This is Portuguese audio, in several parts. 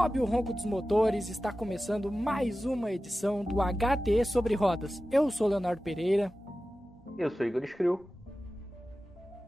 Sobe o ronco dos motores, está começando mais uma edição do HTE sobre rodas. Eu sou Leonardo Pereira. Eu sou Igor Skrill.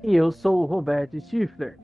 E eu sou o Roberto Stifler.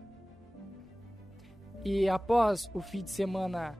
E após o fim de semana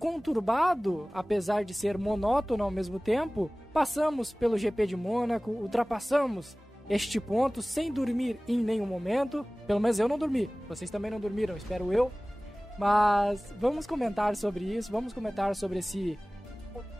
conturbado, apesar de ser monótono ao mesmo tempo, passamos pelo GP de Mônaco, ultrapassamos este ponto sem dormir em nenhum momento. Pelo menos eu não dormi. Vocês também não dormiram, espero eu. Mas vamos comentar sobre isso, vamos comentar sobre esse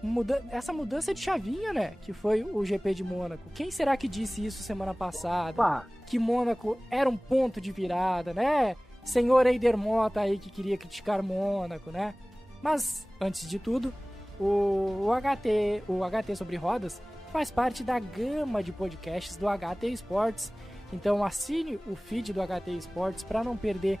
muda essa mudança de chavinha, né? Que foi o GP de Mônaco. Quem será que disse isso semana passada? Opa. Que Mônaco era um ponto de virada, né? Senhor Eider Mota aí que queria criticar Mônaco, né? Mas, antes de tudo, o, o HT, o HT sobre rodas faz parte da gama de podcasts do HT Esportes. Então assine o feed do HT Esportes para não perder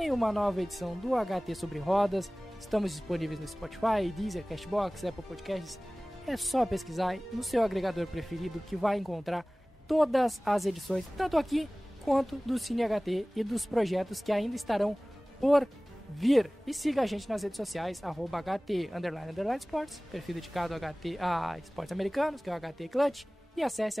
nenhuma nova edição do HT sobre rodas. Estamos disponíveis no Spotify, Deezer, Cashbox, Apple Podcasts. É só pesquisar no seu agregador preferido que vai encontrar todas as edições, tanto aqui quanto do Cine HT e dos projetos que ainda estarão por vir. E siga a gente nas redes sociais, arroba HT underline, underline Sports, perfil dedicado a, HT, a esportes americanos, que é o HT Clutch, e acesse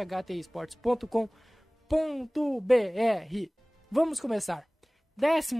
htesports.com.br. Vamos começar. 12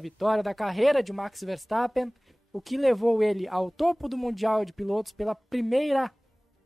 vitória da carreira de Max Verstappen, o que levou ele ao topo do Mundial de Pilotos pela primeira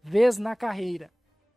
vez na carreira.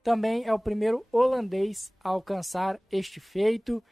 Também é o primeiro holandês a alcançar este feito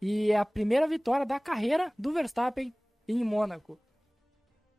e é a primeira vitória da carreira do Verstappen em Mônaco.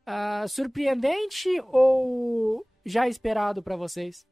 Uh, surpreendente ou já esperado para vocês?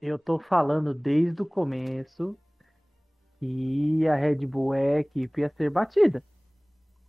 Eu tô falando desde o começo que a Red Bull é a equipe a ser batida.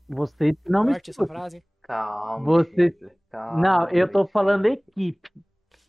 Você não Forte me essa frase. Calma. Você- gente, calma, Não, eu tô falando equipe.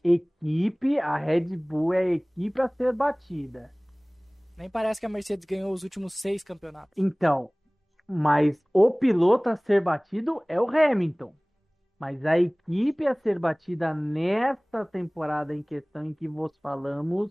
Equipe, a Red Bull é a equipe a ser batida. Nem parece que a Mercedes ganhou os últimos seis campeonatos. Então, mas o piloto a ser batido é o Hamilton. Mas a equipe a ser batida nessa temporada em questão em que vos falamos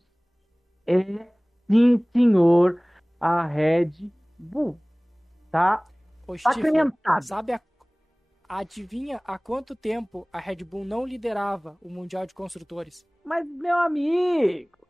é, sim, senhor, a Red Bull. Tá Ô, Stifler, sacramentado. sabe a... Adivinha há quanto tempo a Red Bull não liderava o Mundial de Construtores? Mas, meu amigo,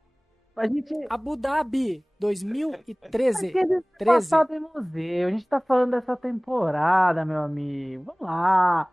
a gente. Abu Dhabi, 2013. Aquele 13. passado em museu. A gente tá falando dessa temporada, meu amigo. Vamos lá.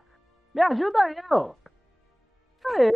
Me ajuda eu. Aê.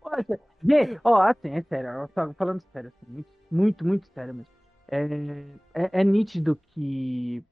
Poxa, gente, ó, assim, é sério, falando sério, assim, muito, muito, muito sério mesmo. É, é, é nítido que,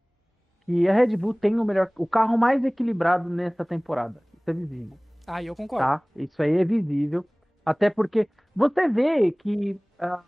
que a Red Bull tem o melhor, o carro mais equilibrado nessa temporada. Isso é visível Ah, eu concordo. tá? Isso aí é visível. Até porque você vê que a,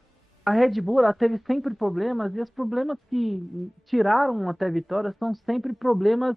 a Red Bull ela teve sempre problemas e os problemas que tiraram até vitória são sempre problemas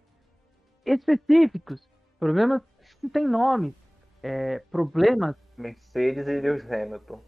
específicos, problemas que têm nomes, é, problemas. Mercedes e Lewis Hamilton.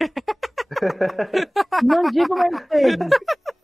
Não digo Mercedes,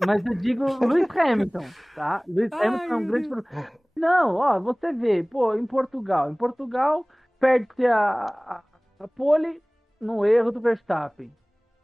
mas eu digo Lewis Hamilton, tá? Lewis Ai, Hamilton é um grande problema. Não, ó, você vê, pô, em Portugal, em Portugal perde-se a, a, a pole no erro do Verstappen.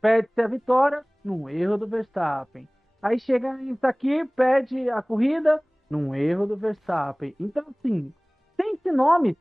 Perde-se a vitória num erro do Verstappen. Aí chega isso aqui, perde a corrida num erro do Verstappen. Então, assim, tem esse nome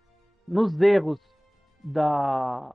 nos erros da,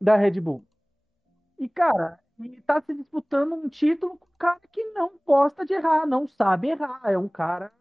da Red Bull. E, cara, e tá se disputando um título com um cara que não gosta de errar, não sabe errar. É um cara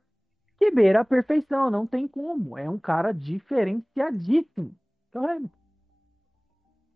que beira a perfeição, não tem como. É um cara diferenciadíssimo. Então, é,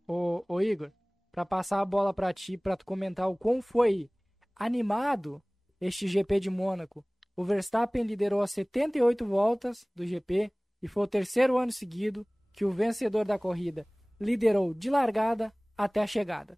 Ô, ô Igor, pra passar a bola pra ti, pra tu comentar o quão foi animado este GP de Mônaco. O Verstappen liderou as 78 voltas do GP e foi o terceiro ano seguido que o vencedor da corrida liderou de largada até a chegada.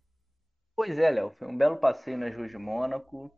Pois é, Léo, foi um belo passeio nas ruas de Mônaco,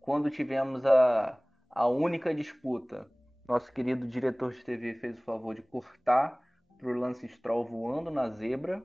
quando tivemos a, a única disputa. Nosso querido diretor de TV fez o favor de cortar para o Lance Stroll voando na zebra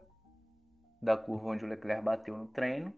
da curva onde o Leclerc bateu no treino.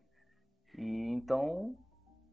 E então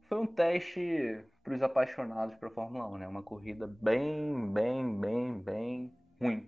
foi um teste para os apaixonados para a Fórmula 1, né? Uma corrida bem, bem, bem, bem ruim.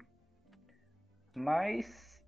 Mas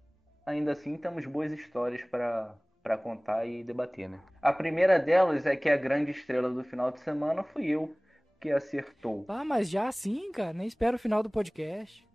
ainda assim temos boas histórias para para contar e debater, né? A primeira delas é que a grande estrela do final de semana fui eu que acertou. Ah, mas já assim, cara, nem espero o final do podcast.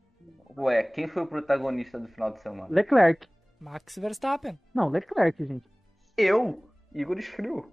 Ué, quem foi o protagonista do final de semana? Leclerc. Max Verstappen. Não, Leclerc, gente. Eu, Igor Esfrio.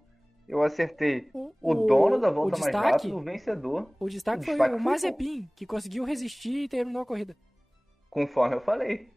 Eu acertei O, o dono da volta o mais destaque, rápida, o vencedor, O destaque o foi destaque o foi Mazepin, que conseguiu resistir e terminou a corrida. Conforme eu falei.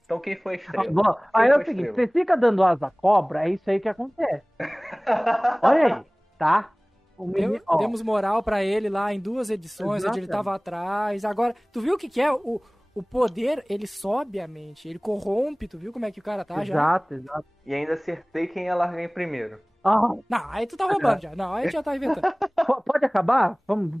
Então quem foi Ah, estrela? bom, aí é o seguinte, estrela? você fica dando asa à cobra, é isso aí que acontece. Olha aí, tá? O Deu- menino, demos moral pra ele lá em duas edições, onde ele tava atrás. Agora, tu viu o que que é? O, o poder, ele sobe a mente, ele corrompe, tu viu como é que o cara tá já? exato, exato. E ainda acertei quem ia largar em primeiro. Ah, Não, aí tu tá roubando já. Não, aí tu já tá inventando. po- pode acabar? Vamos,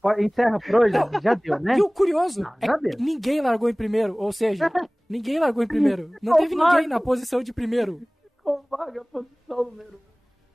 pode- encerra por hoje? Já deu, né? E o curioso Não, é que ninguém largou em primeiro, ou seja, ninguém largou em primeiro. Não teve ninguém na posição de primeiro. Com vaga, posição número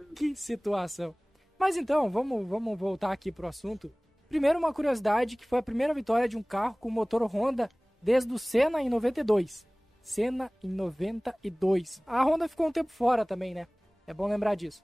um. Que situação. Mas então, vamos, vamos voltar aqui pro assunto. Primeiro, uma curiosidade, que foi a primeira vitória de um carro com motor Honda desde o Senna em 92. Senna em 92. A Honda ficou um tempo fora também, né? É bom lembrar disso.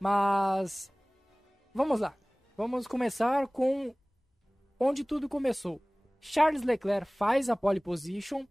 Mas, vamos lá. Vamos começar com onde tudo começou. Charles Leclerc faz a pole position,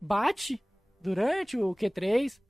bate durante o Q3,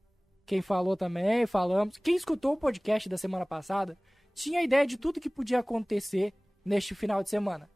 quem falou também, falamos. Quem escutou o podcast da semana passada tinha ideia de tudo que podia acontecer neste final de semana.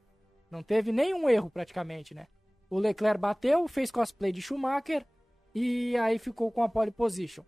Não teve nenhum erro praticamente, né? O Leclerc bateu, fez cosplay de Schumacher e aí ficou com a pole position.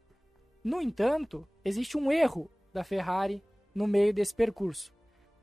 No entanto, existe um erro da Ferrari no meio desse percurso,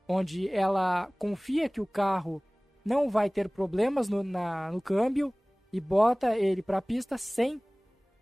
onde ela confia que o carro não vai ter problemas no, na- no câmbio e bota ele para a pista sem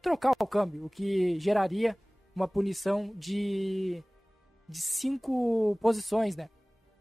trocar o câmbio, o que geraria uma punição de, de cinco posições, né?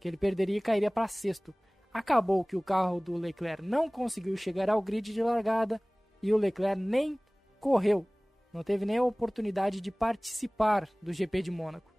Que ele perderia e cairia para sexto. Acabou que o carro do Leclerc não conseguiu chegar ao grid de largada e o Leclerc nem correu. Não teve nem a oportunidade de participar do GP de Mônaco.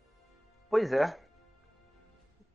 Pois é.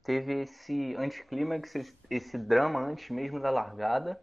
Teve esse anticlímax, esse, drama antes mesmo da largada.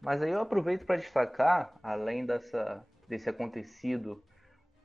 Mas aí eu aproveito para destacar, além dessa, desse acontecido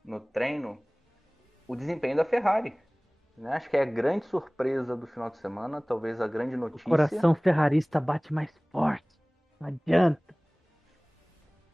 no treino, o desempenho da Ferrari. né? Acho que é a grande surpresa do final de semana, talvez a grande O notícia. coração ferrarista bate mais forte. Não adianta.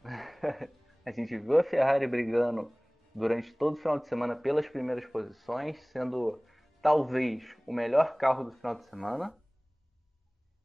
A gente viu a Ferrari brigando durante todo o final de semana pelas primeiras posições, sendo talvez o melhor carro do final de semana.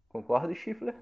Concorda, Schiffler?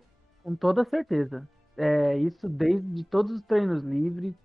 Com toda certeza. É, isso desde todos os treinos livres.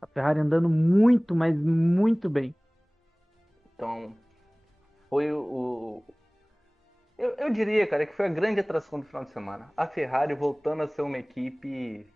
A Ferrari andando muito, mas muito bem. Então, foi o. Eu, eu diria, cara, que foi a grande atração do final de semana. A Ferrari voltando a ser uma equipe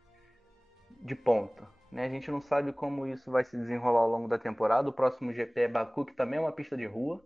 de ponta. né? A gente não sabe como isso vai se desenrolar ao longo da temporada. O próximo GP é Baku, que também é uma pista de rua.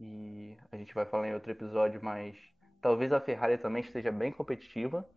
E a gente vai falar em outro episódio, mas talvez a Ferrari também esteja bem competitiva.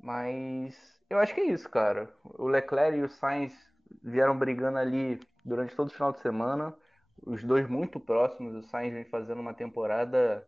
Mas eu acho que é isso, cara. O Leclerc e o Sainz vieram brigando ali durante todo o final de semana. Os dois muito próximos. O Sainz vem fazendo uma temporada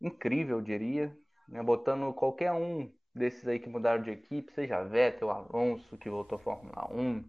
incrível, eu diria. né? Botando qualquer um desses aí que mudaram de equipe, seja Vettel, Alonso, que voltou à Fórmula 1,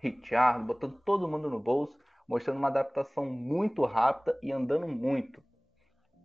Ricciardo, botando todo mundo no bolso, mostrando uma adaptação muito rápida e andando muito.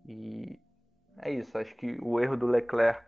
E é isso, acho que o erro do Leclerc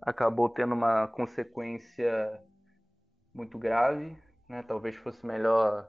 acabou tendo uma consequência muito grave, né? Talvez fosse melhor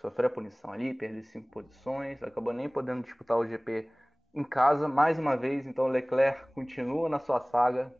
sofrer a punição ali, perder cinco posições, acabou nem podendo disputar o GP em casa mais uma vez, então o Leclerc continua na sua saga,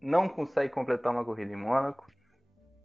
não consegue completar uma corrida em Mônaco.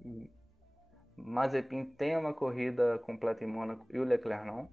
E Mazepin tem uma corrida completa em Mônaco e o Leclerc não.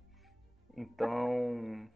Então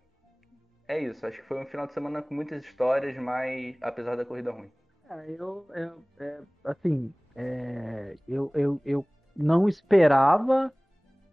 é isso, acho que foi um final de semana com muitas histórias, mas apesar da corrida ruim. Cara, eu, eu- é, assim, é, eu, eu, eu não esperava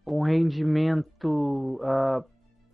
um rendimento ah,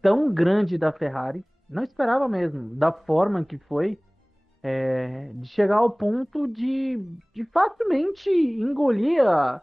tão grande da Ferrari. Não esperava mesmo, da forma que foi, é, de chegar ao ponto de, de facilmente engolir a-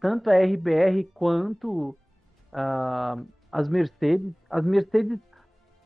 tanto a RBR quanto ah, as Mercedes. As Mercedes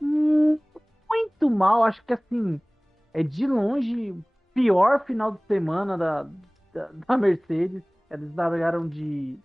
hum, muito mal, acho que assim, é de longe o pior final de semana da, da, da Mercedes. Eles largaram de,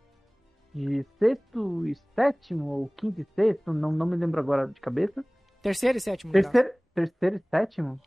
de sexto e sétimo, ou quinto e sexto, não, não me lembro agora de cabeça. Terceiro e sétimo. Terceiro, terceiro e sétimo?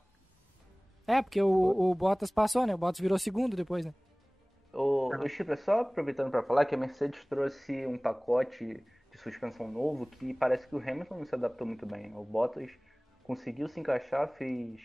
É, porque o, o Bottas passou, né? O Bottas virou segundo depois, né? O, o Chipre, só aproveitando para falar que a Mercedes trouxe um pacote de suspensão novo que parece que o Hamilton não se adaptou muito bem. O Bottas conseguiu se encaixar, fez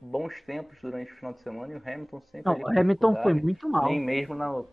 bons tempos durante o final de semana e o Hamilton sempre. Não, o Hamilton foi muito mal. Nem mesmo na.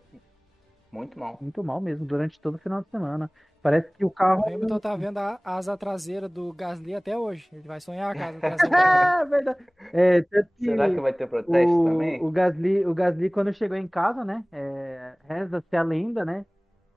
Muito mal. Muito mal mesmo, durante todo o final de semana. Parece que o carro. O Hamilton tá vendo a asa traseira do Gasly até hoje. Ele vai sonhar a casa traseira. é verdade. É, que Será que vai ter protesto o, também? O Gasly, o Gasly, quando chegou em casa, né? É, Reza-se a lenda, né?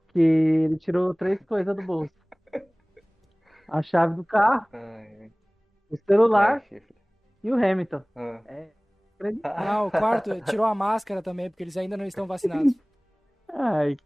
Que ele tirou três coisas do bolso: a chave do carro, Ai. o celular Ai, e o Hamilton. Ah. É, ah, o quarto tirou a máscara também, porque eles ainda não estão vacinados. Ai.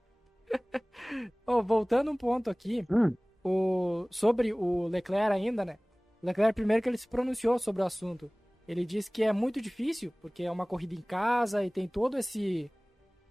oh, voltando um ponto aqui, hum. o, sobre o Leclerc ainda, né? O Leclerc, primeiro que ele se pronunciou sobre o assunto. Ele disse que é muito difícil, porque é uma corrida em casa e tem todo esse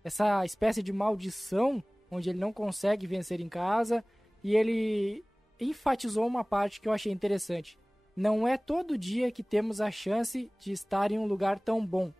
essa espécie de maldição onde ele não consegue vencer em casa. E ele enfatizou uma parte que eu achei interessante. Não é todo dia que temos a chance de estar em um lugar tão bom.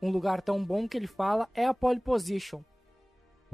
Um lugar tão bom que ele fala é a pole position.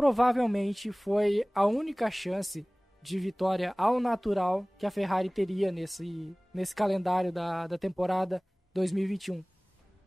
Provavelmente foi a única chance de vitória ao natural que a Ferrari teria nesse, nesse calendário da, da temporada 2021.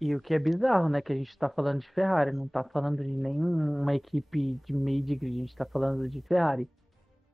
E o que é bizarro, né? Que a gente está falando de Ferrari, não está falando de nenhuma equipe de meio de grid, a gente está falando de Ferrari.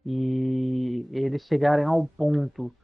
E eles chegarem ao ponto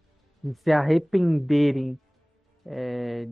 de se arrependerem é,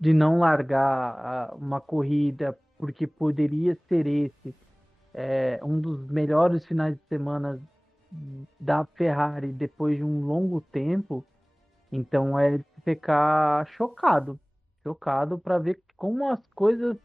de não largar uma corrida porque poderia ser esse é, um dos melhores finais de semana da Ferrari depois de um longo tempo. Então é ficar chocado, chocado para ver como as coisas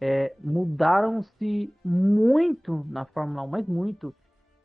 é, mudaram-se muito na Fórmula 1, mas muito.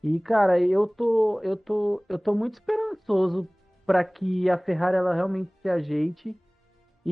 E cara, eu tô, eu tô, eu tô muito esperançoso para que a Ferrari ela realmente se ajeite.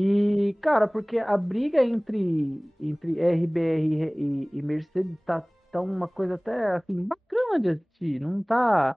E, cara, porque a briga entre, entre RBR e, e Mercedes tá, tá uma coisa até assim bacana de assistir. Não tá,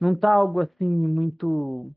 não tá algo assim muito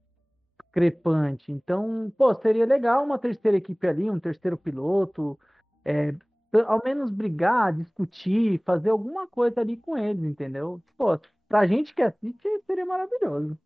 crepante. Então, pô, seria legal uma terceira equipe ali, um terceiro piloto, é, ao menos brigar, discutir, fazer alguma coisa ali com eles, entendeu? Pô, pra gente que assiste, seria maravilhoso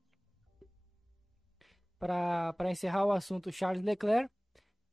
para encerrar o assunto Charles Leclerc,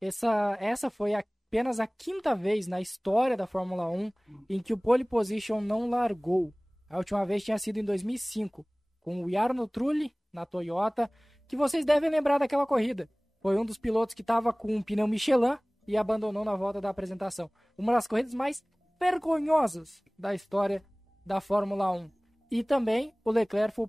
essa, essa foi apenas a quinta vez na história da Fórmula 1 em que o pole position não largou. A última vez tinha sido em 2005, com o Jarno Trulli na Toyota, que vocês devem lembrar daquela corrida. Foi um dos pilotos que estava com um pneu Michelin e abandonou na volta da apresentação. Uma das corridas mais vergonhosas da história da Fórmula 1. E também o Leclerc foi o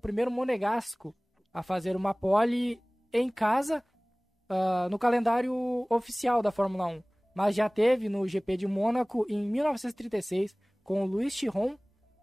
primeiro monegasco a fazer uma pole em casa uh, no calendário oficial da Fórmula 1, mas já teve no GP de Mônaco em 1936 com o Luiz Chiron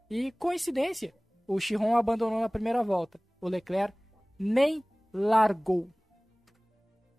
e coincidência, o Chiron abandonou na primeira volta, o Leclerc nem largou.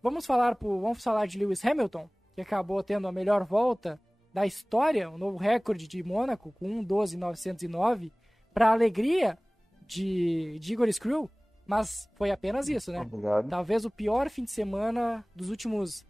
Vamos falar por, vamos falar de Lewis Hamilton, que acabou tendo a melhor volta da história, um novo recorde de Mônaco com 1:12.909, para alegria de, de Igor Screw, mas foi apenas isso, né? Obrigado. Talvez o pior fim de semana dos últimos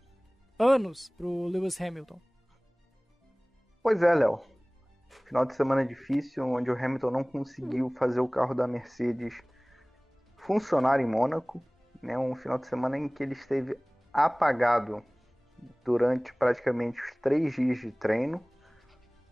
anos pro Lewis Hamilton. Pois é, Léo. Final de semana difícil, onde o Hamilton não conseguiu fazer o carro da Mercedes funcionar em Mônaco. Né? Um final de semana em que ele esteve apagado durante praticamente os três dias de treino.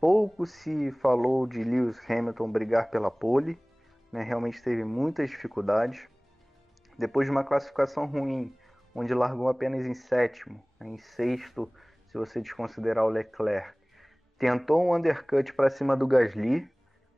Pouco se falou de Lewis Hamilton brigar pela pole. Né? Realmente teve muitas dificuldades. Depois de uma classificação ruim, onde largou apenas em sétimo, né, em sexto, se você desconsiderar o Leclerc, tentou um undercut para cima do Gasly,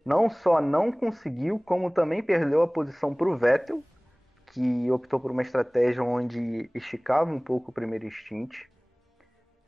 não só não conseguiu, como também perdeu a posição para o Vettel, que optou por uma estratégia onde esticava um pouco o primeiro stint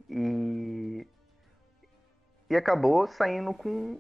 e, e acabou saindo com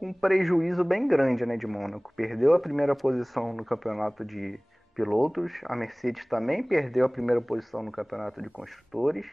um prejuízo bem grande né, de Mônaco. Perdeu a primeira posição no campeonato de, pilotos. A Mercedes também perdeu a primeira posição no campeonato de construtores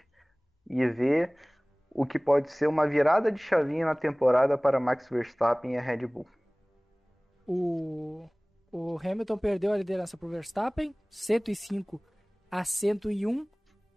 e vê o que pode ser uma virada de chavinha na temporada para Max Verstappen e a Red Bull. O, o Hamilton perdeu a liderança para o Verstappen, 105 a 101,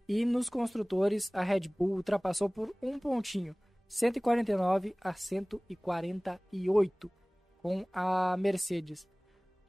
E nos construtores, a Red Bull ultrapassou por um pontinho, 149 a 148, com a Mercedes.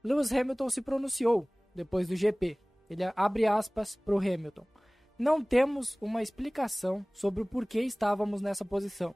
Lewis Hamilton se pronunciou depois do GP. Ele abre aspas para o Hamilton. Não temos uma explicação sobre o porquê estávamos nessa posição.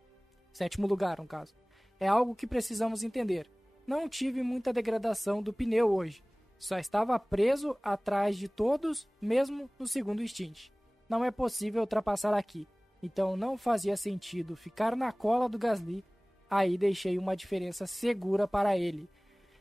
Sétimo lugar, no caso. É algo que precisamos entender. Não tive muita degradação do pneu hoje. Só estava preso atrás de todos, mesmo no segundo stint. Não é possível ultrapassar aqui. Então não fazia sentido ficar na cola do Gasly. Aí deixei uma diferença segura para ele.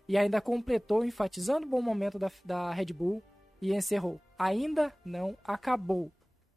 E ainda completou enfatizando o bom momento da, da Red Bull e encerrou. Ainda não acabou.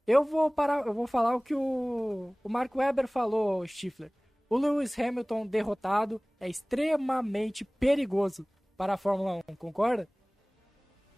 Eu vou parar, eu vou falar o que o, o Mark Webber falou, Stifler. O Lewis Hamilton derrotado é extremamente perigoso para a Fórmula 1, concorda?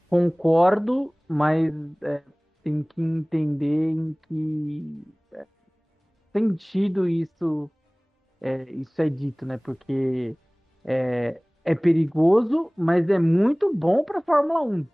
Concordo, mas é, tem que entender em que sentido isso é, isso é dito, né? Porque é, é perigoso, mas é muito bom para Fórmula 1.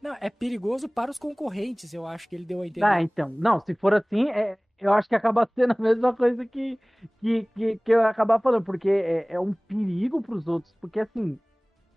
Não, é perigoso para os concorrentes, eu acho que ele deu a entender. Ah, então. Não, se for assim, é, eu acho que acaba sendo a mesma coisa que, que, que, que eu ia acabar falando, porque é, é um perigo para os outros. Porque, assim,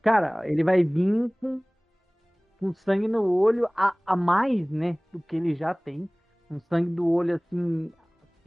cara, ele vai vir com, com sangue no olho a, a mais, né, do que ele já tem. Um sangue do olho, assim,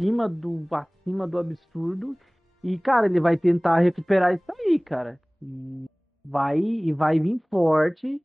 acima do, acima do absurdo. E, cara, ele vai tentar recuperar isso aí, cara. E vai, e vai vir forte.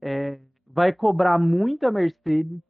É, vai cobrar muita Mercedes.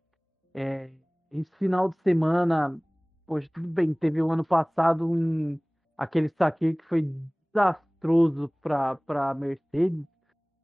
É, esse final de semana, poxa, tudo bem, teve o ano passado um, aquele saque que foi desastroso para a Mercedes,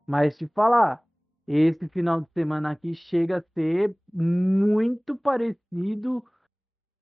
mas te falar, esse final de semana aqui chega a ser muito parecido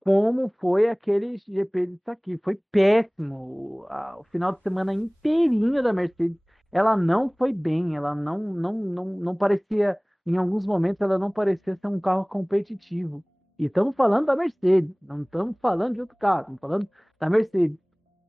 como foi aquele GP de aqui. Foi péssimo. O, final de semana inteirinho da Mercedes, ela não foi bem, ela não, não, não, não parecia em alguns momentos ela não parecia ser um carro competitivo. E estamos falando da Mercedes, não estamos falando de outro carro, estamos falando da Mercedes,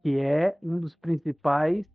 que é um dos principais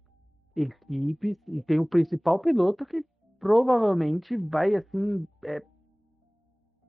equipes e tem o principal piloto que provavelmente vai assim é,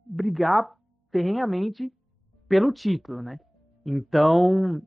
brigar ferrenhamente pelo título, né? Então,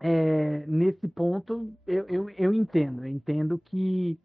é, nesse ponto, eu, eu, eu entendo. Eu entendo que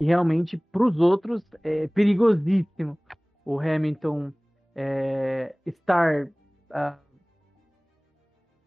realmente para os outros é perigosíssimo o Hamilton é, estar uh,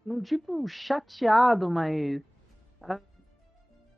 não digo chateado, mas uh,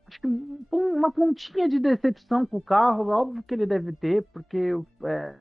acho que uma pontinha de decepção com o carro, óbvio que ele deve ter, porque é,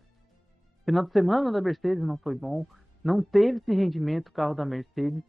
final de semana da Mercedes não foi bom, não teve esse rendimento o carro da Mercedes.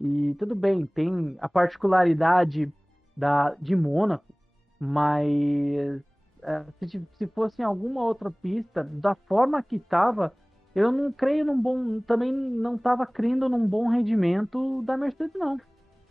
E tudo bem, tem a particularidade da, de Mônaco, mas é, se, se fosse em alguma outra pista, da forma que estava, eu não creio num bom. Também não estava crendo num bom rendimento da Mercedes, não.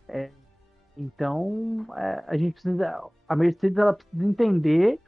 É, então, é, a gente precisa. A Mercedes ela precisa entender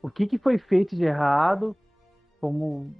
o que, que foi feito de errado, como,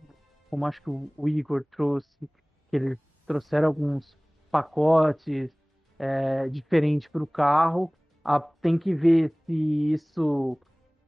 como acho que o, o Igor trouxe, que eles trouxeram alguns pacotes é, diferentes para o carro a, tem que ver se isso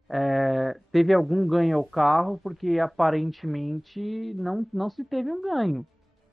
é, teve algum ganho ao carro, porque aparentemente não, não se teve um ganho.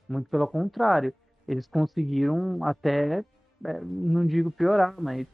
Muito pelo contrário, eles conseguiram até, é, não digo piorar, mas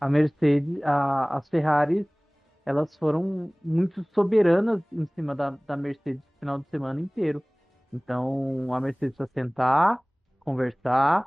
a Mercedes, a, as Ferraris, elas foram muito soberanas em cima da, da Mercedes no final de semana inteiro. Então a Mercedes precisa sentar, conversar,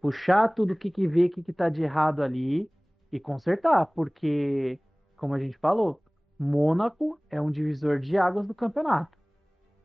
puxar tudo o que, que vê, o que, que tá de errado ali e consertar, porque, como a gente falou, Mônaco é um divisor de águas do campeonato.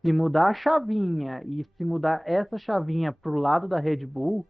Se mudar a chavinha e se mudar essa chavinha para o lado da Red Bull,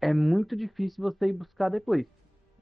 é muito difícil você ir buscar depois.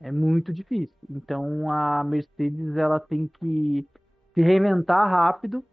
É muito difícil. Então a Mercedes ela tem que se reinventar rápido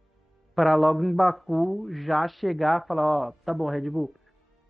para logo em Baku já chegar e falar, ó, tá bom, Red Bull,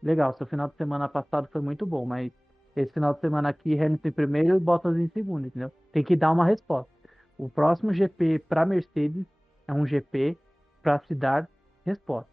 legal, seu final de semana passado foi muito bom, mas esse final de semana aqui, Hamilton em primeiro e Bottas em segundo, entendeu? Tem que dar uma resposta. O próximo GP para Mercedes é um GP para se dar resposta.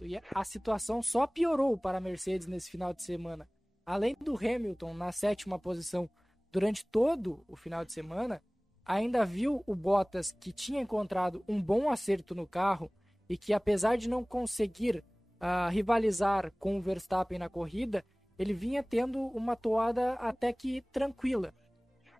E a situação só piorou para a Mercedes nesse final de semana. Além do Hamilton na sétima posição durante todo o final de semana, ainda viu o Bottas que tinha encontrado um bom acerto no carro e que apesar de não conseguir uh, rivalizar com o Verstappen na corrida, ele vinha tendo uma toada até que tranquila.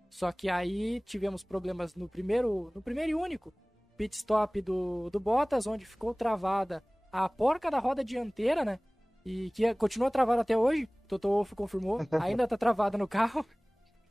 Só que aí tivemos problemas no primeiro, no primeiro e único pit stop do, do Bottas, onde ficou travada a porca da roda dianteira, né? E que continua travada até hoje. Toto Wolff confirmou, ainda tá travada no carro.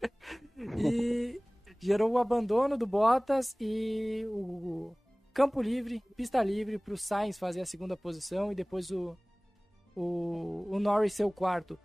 e gerou o abandono do Bottas e o campo livre, pista livre para o Sainz fazer a segunda posição e depois o, o, o Norris ser o quarto.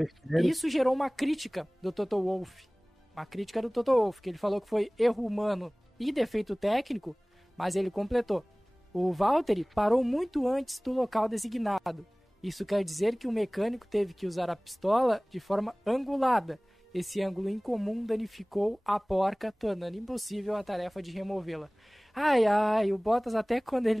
Isso gerou uma crítica do Toto Wolff. Uma crítica do Toto Wolff, que ele falou que foi erro humano e defeito técnico, mas ele completou. O Valtteri parou muito antes do local designado. Isso quer dizer que o mecânico teve que usar a pistola de forma angulada. Esse ângulo incomum danificou a porca, tornando impossível a tarefa de removê-la. Ai, ai, o Bottas até quando ele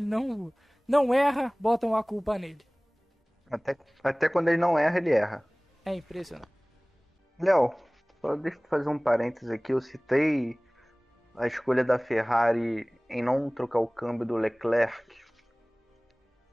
não, não erra, botam a culpa nele. Até, até quando ele não erra, ele erra. É impressionante. Léo, só deixa eu fazer um parênteses aqui. Eu citei a escolha da Ferrari em não trocar o câmbio do Leclerc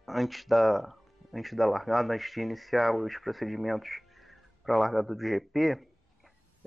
antes da, antes da largada, antes de iniciar os procedimentos para a largada do GP,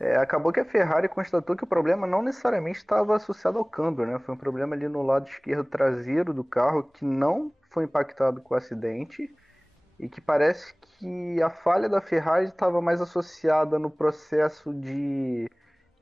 é, acabou que a Ferrari constatou que o problema não necessariamente estava associado ao câmbio, né? Foi um problema ali no lado esquerdo traseiro do carro que não foi impactado com o acidente e que parece que a falha da Ferrari estava mais associada no processo de,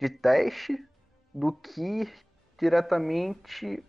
de teste do que diretamente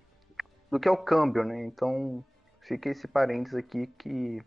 do que é o câmbio, né? Então fica esse parênteses aqui que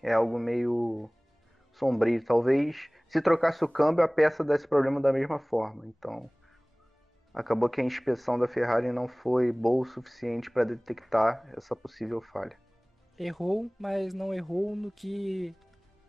é algo meio sombrio. Talvez se trocasse o câmbio a peça desse problema da mesma forma. Então acabou que a inspeção da Ferrari não foi boa o suficiente para detectar essa possível falha. Errou, mas não errou no que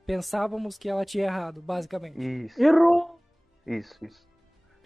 pensávamos que ela tinha errado, basicamente. Isso. Errou! Isso, isso.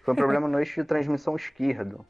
Foi um problema no eixo de transmissão esquerdo.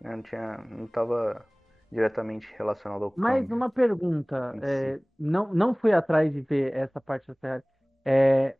Né? Não tinha, não estava diretamente relacionado ao câmbio. Mais uma pergunta. É, não, não fui atrás de ver essa parte da Ferrari. É,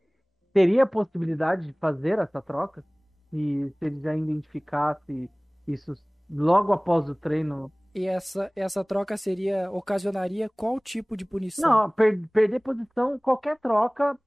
teria a possibilidade de fazer essa troca? E se eles já identificassem isso logo após o treino? E essa, essa troca seria, ocasionaria qual tipo de punição? Não, per, perder posição, qualquer troca,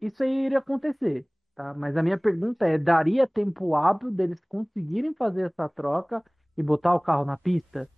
isso aí iria acontecer. Tá? Mas a minha pergunta é: daria tempo hábil deles conseguirem fazer essa troca e botar o carro na pista?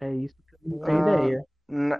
É isso que eu não tenho ah, ideia.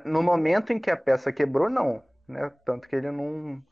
No momento em que a peça quebrou, não. Né? Tanto que ele não,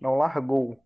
não largou.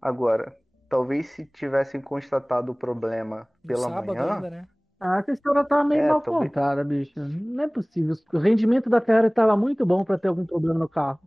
Agora, talvez se tivessem constatado o problema pela manhã. Ainda, né? Ah, essa história tava meio é, mal talvez... contada, bicho. Não é possível. O rendimento da Ferrari estava muito bom para ter algum problema no carro.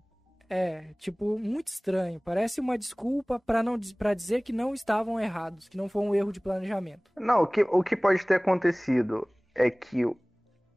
É, tipo, muito estranho. Parece uma desculpa para não para dizer que não estavam errados, que não foi um erro de planejamento. Não, o que, o que pode ter acontecido é que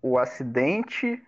o acidente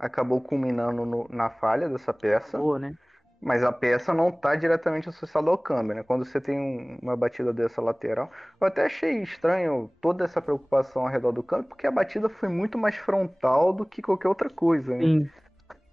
acabou culminando no, na falha dessa peça. Boa, né? Mas a peça não está diretamente associada ao câmbio, né? Quando você tem um, uma batida dessa lateral. Eu até achei estranho toda essa preocupação ao redor do câmbio, porque a batida foi muito mais frontal do que qualquer outra coisa, né? Sim.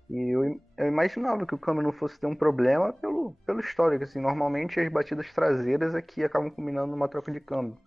E eu, eu, imaginava que o câmbio não fosse ter um problema pelo, pelo histórico. Assim, normalmente as batidas traseiras aqui é acabam combinando numa troca de câmbio.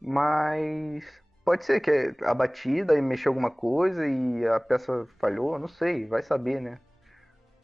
Mas Pode ser que a batida e mexeu alguma coisa e a peça falhou, não sei, vai saber, né?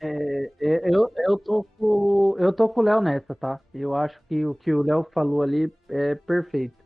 É, é, eu, eu, tô com, eu tô com o Léo nessa, tá? Eu acho que o que o Léo falou ali é perfeito.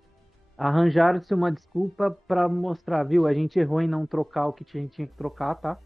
Arranjaram-se uma desculpa para mostrar, viu? A gente errou em não trocar o que a gente tinha que trocar, tá?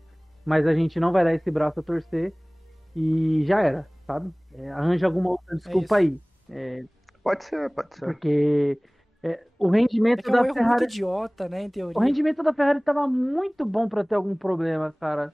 Mas a gente não vai dar esse braço a torcer e já era, sabe? É, arranja alguma outra é desculpa é aí. pode ser, pode ser. Porque é, o rendimento é, é um da Ferrari. idiota, né, em teoria. O rendimento da Ferrari estava muito bom para ter algum problema, cara.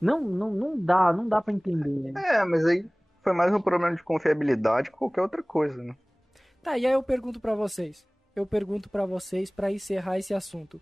Não, não, não dá, não dá para entender. Né? É, mas aí foi mais um problema de confiabilidade que qualquer outra coisa, né? Tá, e aí eu pergunto para vocês. Eu pergunto para vocês para encerrar esse assunto.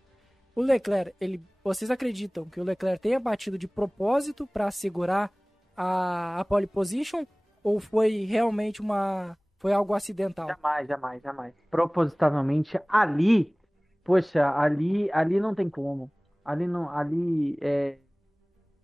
O Leclerc, ele, vocês acreditam que o Leclerc tenha batido de propósito para segurar a, a pole position ou foi realmente uma foi algo acidental. Jamais, jamais, jamais. Propositavelmente, ali, poxa, ali, ali não tem como. Ali não, ali é,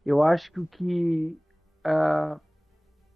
eu acho que uh,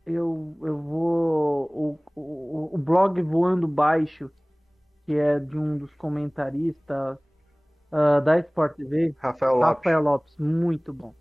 eu, eu vou o, o, o blog voando baixo, que é de um dos comentaristas uh, da Sport TV, Rafael Lopes. Rafael Lopes, muito bom.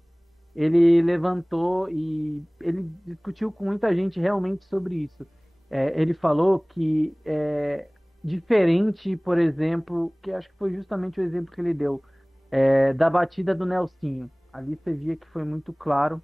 ele levantou e ele discutiu com muita gente realmente sobre isso. É, ele falou que é diferente, por exemplo, que acho que foi justamente o exemplo que ele deu, é, da batida do Nelsinho. Ali você via que foi muito claro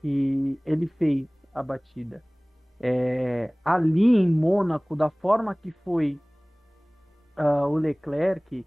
que ele fez a batida. É, ali em Mônaco, da forma que foi uh, o Leclerc,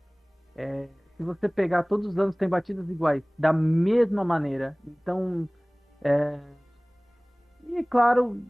é, se você pegar todos os anos tem batidas iguais, da mesma maneira. Então, é, e claro,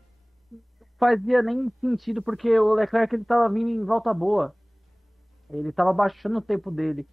fazia nem sentido porque o Leclerc ele estava vindo em volta boa. Ele estava baixando o tempo dele.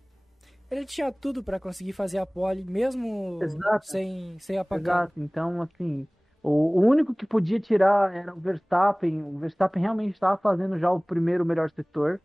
Ele tinha tudo para conseguir fazer a pole, mesmo Exato. sem, sem apagar. Exato. Então, assim, o, o, único que podia tirar era o Verstappen. O Verstappen realmente estava fazendo já o primeiro melhor setor.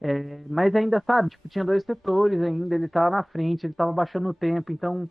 É, mas ainda, sabe, tipo, tinha dois setores ainda, ele estava na frente, ele estava baixando o tempo, então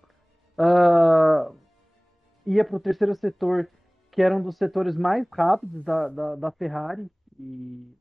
uh, ia para o terceiro setor, que era um dos setores mais rápidos da, da, da Ferrari. E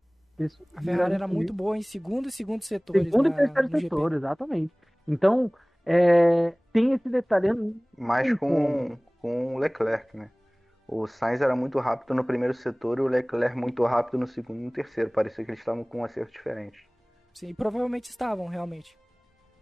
a Ferrari era muito boa em segundo e segundo setores. Segundo na, e terceiro setor, GP. exatamente. Então, é, tem esse detalhe. Mais com, com o Leclerc, né? O Sainz era muito rápido no primeiro setor e o Leclerc muito rápido no segundo e no terceiro. Parecia que eles estavam com um acerto diferente. Sim, provavelmente estavam, realmente.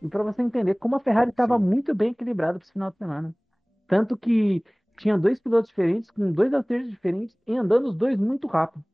E para você entender como a Ferrari estava muito bem equilibrada para esse final de semana. Tanto que tinha dois pilotos diferentes, com dois acertos diferentes, e andando os dois muito rápido.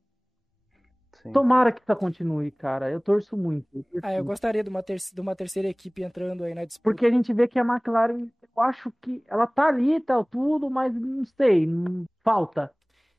Sim. Tomara que isso continue, cara. Eu torço muito. Eu torço ah, eu gostaria de uma, ter de uma terceira equipe entrando aí na disputa. Porque a gente vê que a McLaren, eu acho que ela tá ali, tal, tudo, mas não sei, não, falta.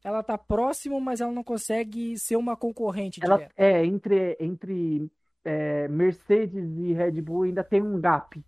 Ela tá próximo, mas ela não consegue ser uma concorrente ela, É, entre, entre é, Mercedes e Red Bull ainda tem um gap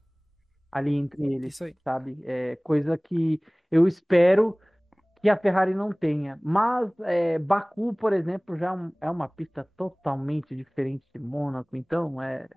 ali entre eles, Isso aí. sabe? É coisa que eu espero que a Ferrari não tenha. Mas é, Baku, por exemplo, já é, é uma pista totalmente diferente de Mônaco, então é,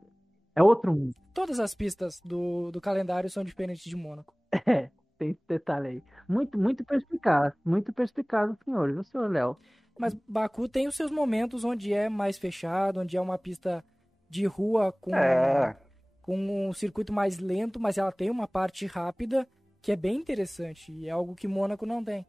é outro mundo. Todas as pistas do, do calendário são diferentes de Mônaco. É, tem esse detalhe aí. Muito, muito perspicaz, muito perspicaz o senhor, viu, senhor Léo? Mas Baku tem os seus momentos onde é mais fechado, onde é uma pista de rua com, é. Com um circuito mais lento, mas ela tem uma parte rápida que é bem interessante e é algo que Mônaco não tem.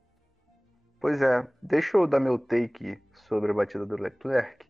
Pois é, deixa eu dar meu take sobre a batida do Leclerc.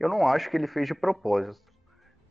Eu não acho que ele fez de propósito,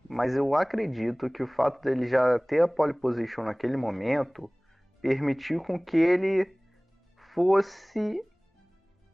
mas eu acredito que o fato dele já ter a pole position naquele momento permitiu com que ele fosse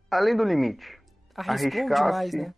além do limite. Arriscou arriscasse. Demais, né?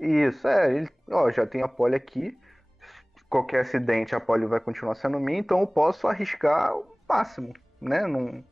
Isso, é, ele, ó, já tem a pole aqui. Qualquer acidente, a pole vai continuar sendo minha, então eu posso arriscar o máximo, né? Não,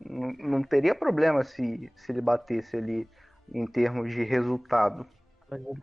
não, não teria problema se, se ele batesse ali em termos de resultado.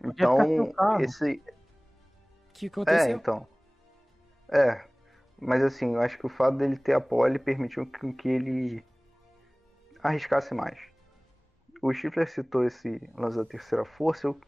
Então, esse. que aconteceu? É, então. É. Mas assim, eu acho que o fato dele ter a pole permitiu que, que ele arriscasse mais. O Stifler citou esse lance da terceira força. Eu,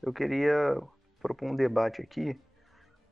eu queria propor um debate aqui.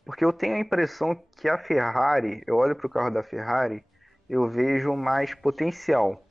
Porque eu tenho a impressão que a Ferrari, eu olho para o carro da Ferrari eu vejo mais potencial.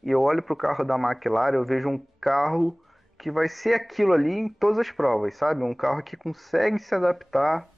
E eu olho para o carro da McLaren, eu vejo um carro que vai ser aquilo ali em todas as provas, sabe? Um carro que consegue se adaptar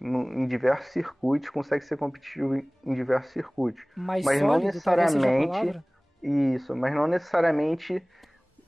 em diversos circuitos, consegue ser competitivo em, em diversos circuitos. Mais mas sólido, não necessariamente isso, mas não necessariamente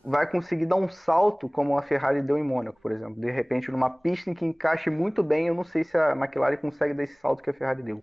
vai conseguir dar um salto como a Ferrari deu em Mônaco, por exemplo. De repente, numa pista em que encaixe muito bem, eu não sei se a McLaren consegue dar esse salto que a Ferrari deu.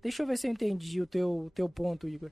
Deixa eu ver se eu entendi o teu, teu ponto, Igor.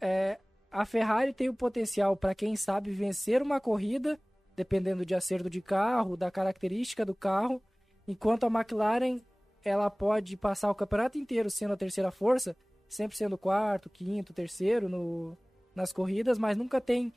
É, a Ferrari tem o potencial para quem sabe vencer uma corrida, dependendo de acerto de carro, da característica do carro, enquanto a McLaren ela pode passar o campeonato inteiro sendo a terceira força, sempre sendo quarto, quinto, terceiro no, nas corridas, mas nunca tem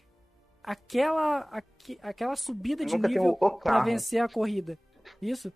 aquela aqu, aquela subida de nível para vencer a corrida. Isso?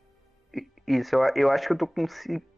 Isso, eu, eu acho que eu tô com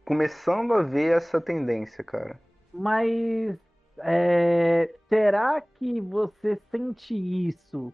começando a ver essa tendência, cara. Mas é, será que você sente isso?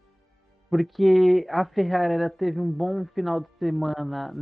Porque a Ferrari ela teve um bom final de semana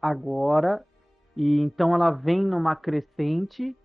agora, e então ela vem numa crescente,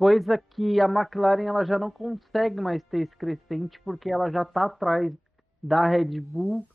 coisa que a McLaren ela já não consegue mais ter esse crescente, porque ela já está atrás da Red Bull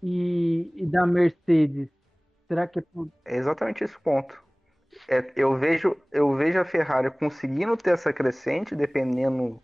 e, e da Mercedes. Será que é por... É exatamente esse ponto é, eu, vejo, eu vejo a Ferrari conseguindo ter essa crescente, dependendo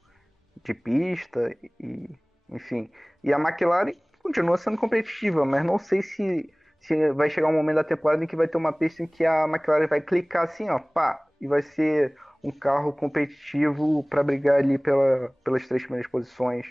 de pista, e, enfim. E a McLaren continua sendo competitiva, mas não sei se, se vai chegar um momento da temporada em que vai ter uma pista em que a McLaren vai clicar assim, ó, pá, e vai ser um carro competitivo para brigar ali pela, pelas três primeiras posições,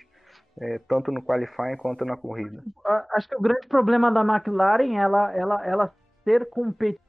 é, tanto no qualifying quanto na corrida. Acho que o grande problema da McLaren ela, ela, ela ser competitiva,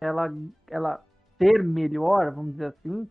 ela, ela ser melhor, vamos dizer assim,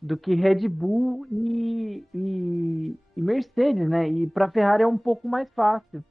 do que Red Bull e, e, e Mercedes, né? E para Ferrari é um pouco mais fácil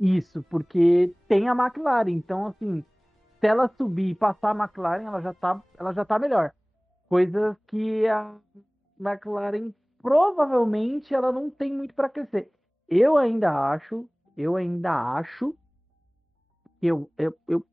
isso, porque tem a McLaren. Então, assim, se ela subir e passar a McLaren, ela já tá, ela já tá melhor. Coisas que a McLaren provavelmente ela não tem muito para crescer. Eu ainda acho, eu ainda acho, eu, eu, eu,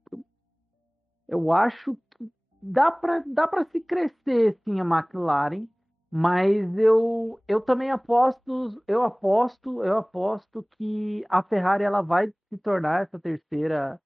eu acho que dá para dá para se crescer sim a McLaren, mas eu, eu também aposto, eu aposto, eu aposto que a Ferrari ela vai se tornar essa terceira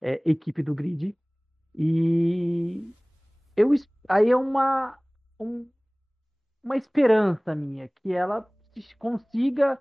é, equipe do grid. E eu aí é uma um, uma esperança minha que ela consiga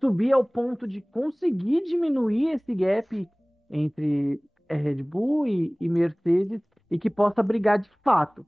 subir ao ponto de conseguir diminuir esse gap entre é, Red Bull e, e Mercedes e que possa brigar de fato.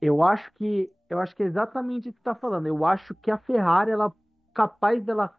Eu acho que eu acho que é exatamente isso que está falando. Eu acho que a Ferrari ela capaz dela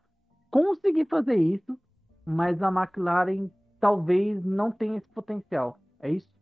conseguir fazer isso, mas a McLaren talvez não tenha esse potencial. É isso?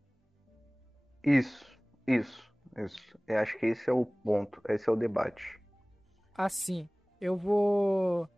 Isso, isso, isso. Eu acho que esse é o ponto, esse é o debate. Assim, eu vou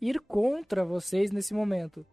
ir contra vocês nesse momento.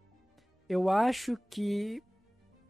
Eu acho que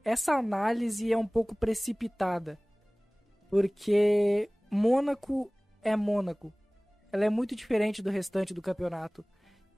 essa análise é um pouco precipitada, porque Mônaco é Mônaco. Ela é muito diferente do restante do campeonato.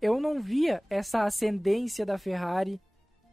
Eu não via essa ascendência da Ferrari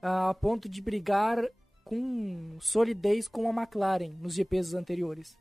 a ponto de brigar com solidez com a McLaren nos GPs anteriores.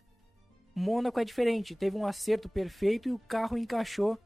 Mônaco é diferente, teve um acerto perfeito e o carro encaixou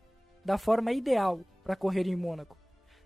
da forma ideal para correr em Mônaco.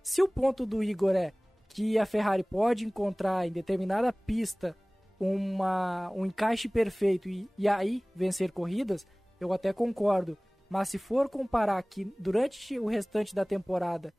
Se o ponto do Igor é que a Ferrari pode encontrar em determinada pista uma, um encaixe perfeito e, e aí vencer corridas, eu até concordo. Mas se for comparar que durante o restante da temporada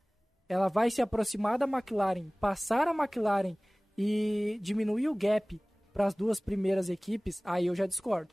ela vai se aproximar da McLaren, passar a McLaren e diminuir o gap para as duas primeiras equipes, aí eu já discordo.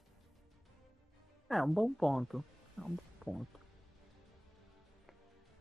É um bom ponto. É um bom ponto.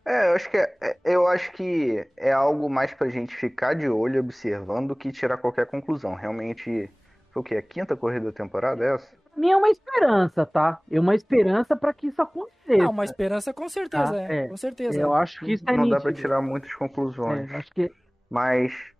É, eu acho que é, é, eu acho que é algo mais pra gente ficar de olho observando do que tirar qualquer conclusão. Realmente, foi o quê? A quinta corrida da temporada é essa? Minha é uma esperança, tá? É uma esperança para que isso aconteça. É uma esperança com certeza, tá? é. é. Com certeza. Eu acho que isso é Não nítido. dá para tirar muitas conclusões. É, acho que... Mas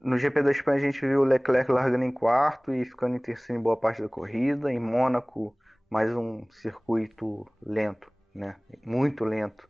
no GP da Espanha a gente viu o Leclerc largando em quarto e ficando em terceiro em boa parte da corrida. Em Mônaco, mais um circuito lento né? Muito lento.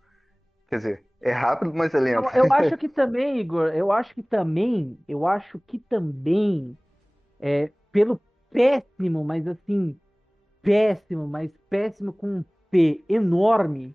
Quer dizer, é rápido, mas é lento. Eu, eu acho que também, Igor, eu acho que também, eu acho que também, é, pelo péssimo, mas assim, péssimo, mas péssimo com um P enorme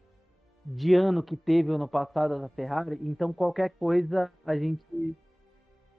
de ano que teve ano passado da Ferrari, então qualquer coisa a gente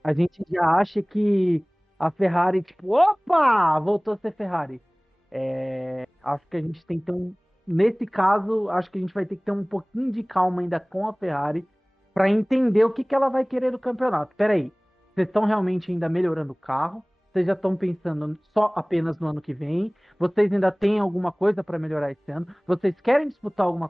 a gente já acha que a Ferrari, tipo, opa, voltou a ser Ferrari. É, acho que a gente tem que ter um, nesse caso, acho que a gente vai ter que ter um pouquinho de calma ainda com a Ferrari para entender o que, que ela vai querer do campeonato. Peraí, vocês estão realmente ainda melhorando o carro? Vocês já estão pensando só apenas no ano que vem? Vocês ainda têm alguma coisa para melhorar esse ano? Vocês querem disputar alguma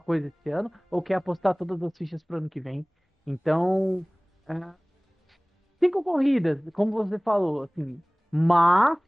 coisa esse ano? Ou quer apostar todas as fichas para o ano que vem? Então, é, cinco corridas, como você falou, assim, mas,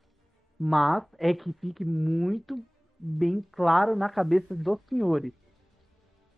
mas é que fique muito bem claro na cabeça dos senhores.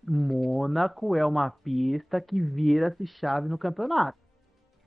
Mônaco é uma pista que vira-se chave no campeonato.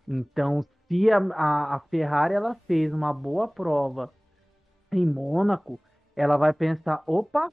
Então, se a, a, a, Ferrari ela fez uma boa prova em Mônaco, ela vai pensar, opa,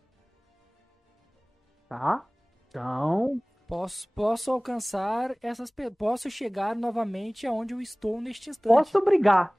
tá? Então, posso posso alcançar essas, posso chegar novamente aonde eu estou neste instante. Posso brigar.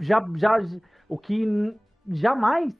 Já, já, o que jamais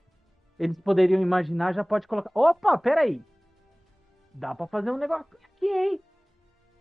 eles poderiam imaginar, já pode colocar. Opa, peraí. Dá para fazer um negócio aqui, hein?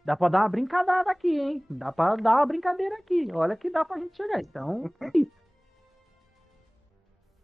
Dá para dar uma brincadeira aqui, hein? Dá para dar uma brincadeira aqui. Olha que dá pra gente chegar. Então, é isso.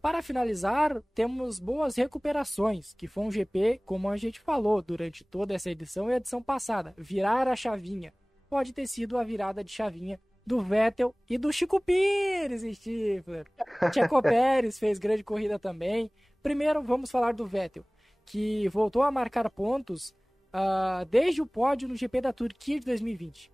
Para finalizar, temos boas recuperações, que foi um GP, como a gente falou durante toda essa edição e a edição passada, virar a chavinha. Pode ter sido a virada de chavinha do Vettel e do Chico Pires, Stifler. Checo Pérez fez grande corrida também. Primeiro, vamos falar do Vettel, que voltou a marcar pontos uh, desde o pódio no GP da Turquia de 2020.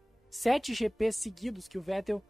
Sete GPs seguidos que o Vettel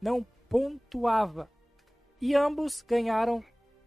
não pontuava. E ambos ganharam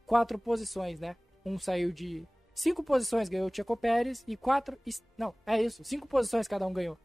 quatro posições, né? Um saiu de cinco posições, ganhou o Checo Pérez, e quatro. Não, é isso, cinco posições cada um ganhou.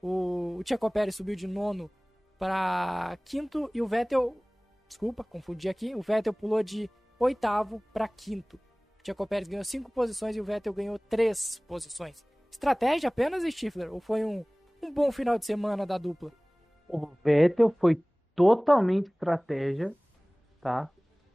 O, o Checo Pérez subiu de nono para quinto e o Vettel, desculpa, confundi aqui, o Vettel pulou de oitavo para quinto. O Checo Pérez ganhou cinco posições e o Vettel ganhou três posições. Estratégia apenas, Stifler? Ou foi um, um bom final de semana da dupla? O Vettel foi totalmente estratégia, tá?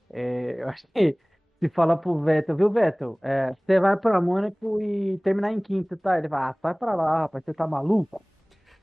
É, eu acho que se fala pro Vettel, viu, Vettel? É, você vai pra Mônaco e terminar em quinto, tá? Ele vai, ah, sai pra lá, rapaz, você tá maluco?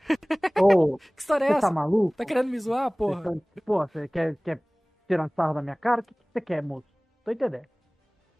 Ô, que história é essa? Você tá maluco? Tá querendo me zoar, porra? Você, tá, pô, você quer, quer tirar sarro da minha cara? O que, que você quer, moço? Tô entendendo.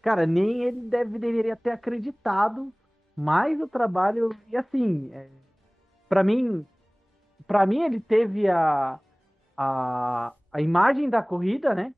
Cara, nem ele deve, deveria ter acreditado mais o trabalho. E assim, é, para mim, para mim ele teve a, a, a imagem da corrida, né?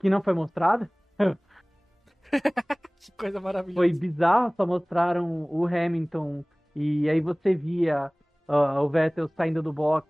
Que não foi mostrada. que coisa maravilhosa. Foi bizarro, só mostraram o Hamilton e aí você via uh, o Vettel saindo do box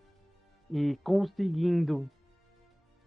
e conseguindo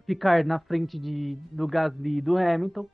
ficar na frente de, do Gasly e do Hamilton.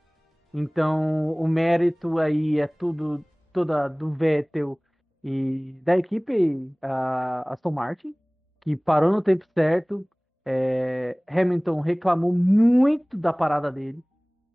Então, o mérito aí é tudo toda do Vettel e da equipe a Aston Martin, que parou no tempo certo. É, Hamilton reclamou muito da parada dele.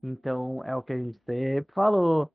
Então, é o que a gente sempre falou.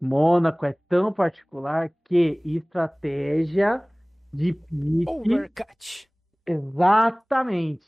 Mônaco é tão particular que estratégia de pit. Overcut. Exatamente.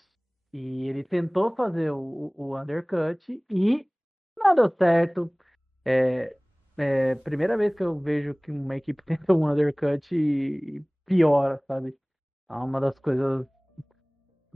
E ele tentou fazer o, o undercut e não deu certo. É, é, primeira vez que eu vejo que uma equipe tenta um undercut e piora, sabe? É uma das coisas.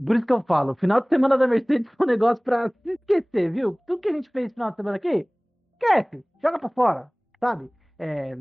Por isso que eu falo, o final de semana da Mercedes foi um negócio pra se esquecer, viu? Tudo que a gente fez no final de semana aqui, esquece, joga pra fora, sabe? É,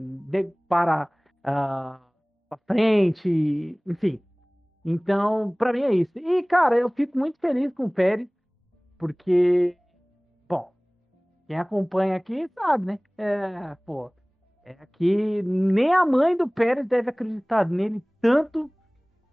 para uh, pra frente, enfim. Então, para mim é isso. E, cara, eu fico muito feliz com o Pérez, porque, bom, quem acompanha aqui sabe, né? É, pô, é que nem a mãe do Pérez deve acreditar nele tanto.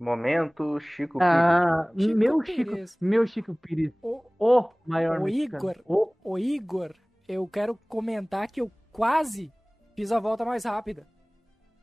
Momento, Chico ah, Pires. meu Chico, Pires. meu Chico Pires, o, o maior o Igor, o... o Igor, eu quero comentar que eu quase fiz a volta mais rápida.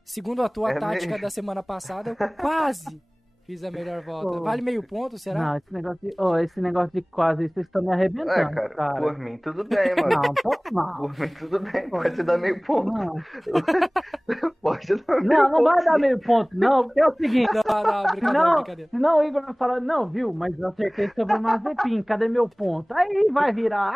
Segundo a tua é tática mesmo. da semana passada, eu quase fiz a melhor volta. Oh. Vale meio ponto, será? Não, esse negócio de, oh, esse negócio de quase, vocês estão me arrebentando, é, cara, cara, Por mim, tudo bem, mano. Não, um pouco mal. Por mim, tudo bem. Pode dar meio ponto. Não. Pode dar meio Não, não vai dar meio ponto, não. Porque é o seguinte. Não, não, brincadeira, não, brincadeira. Senão o Igor vai falar, não, viu? Mas eu acertei sobre o Mazepin. Cadê meu ponto? Aí vai virar,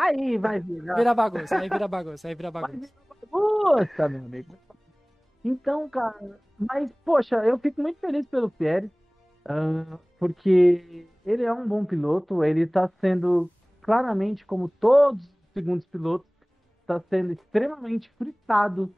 aí vai virar. Vira bagunça, aí vira bagunça, aí vira bagunça. Bagunça, meu amigo. Então, cara, mas, poxa, eu fico muito feliz pelo Pérez, uh, porque ele é um bom piloto, ele está sendo claramente, como todos os segundos pilotos, está sendo extremamente fritado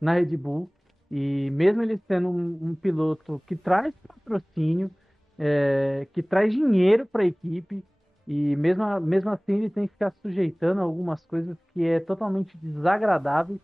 na Red Bull. E mesmo ele sendo um, um piloto que traz patrocínio, é, que traz dinheiro para a equipe, e mesmo, mesmo assim ele tem que ficar sujeitando a algumas coisas que é totalmente desagradável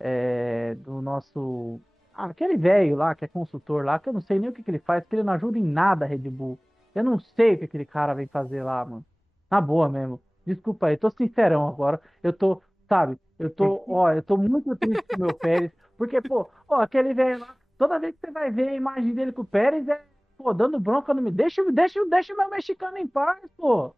é, do nosso. Ah, aquele velho lá que é consultor lá, que eu não sei nem o que, que ele faz, que ele não ajuda em nada a Red Bull. Eu não sei o que aquele cara vem fazer lá, mano. Na boa mesmo. Desculpa aí, tô sincerão agora. Eu tô, sabe, eu tô, ó, eu tô muito triste com o meu Pérez. Porque, pô, ó, aquele velho lá, toda vez que você vai ver a imagem dele com o Pérez, é, pô, dando bronca no me. Deixa, deixa, deixa o meu mexicano em paz, pô.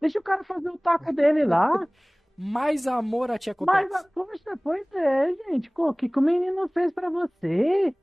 Deixa o cara fazer o taco dele lá mais amor a Tia Mas, poxa, pois é, gente. O que, que o menino fez para você?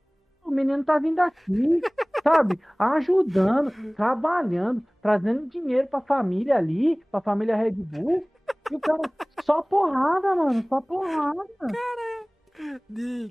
O menino tá vindo aqui, sabe? Ajudando, trabalhando, trazendo dinheiro pra família ali, pra família Red Bull. E o cara, só porrada, mano, só porrada.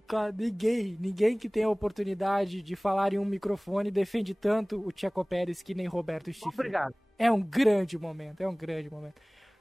Cara, ninguém, ninguém que tem a oportunidade de falar em um microfone defende tanto o Tcheco Pérez que nem Roberto Stifler. Obrigado. É um grande momento, é um grande momento.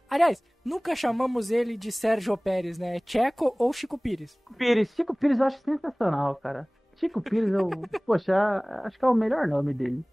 Aliás, nunca chamamos ele de Sérgio Pérez, né? É Checo ou Chico Pires. Pires, Chico Pires eu acho sensacional, cara. Chico Pires, eu, poxa, acho que é o melhor nome dele.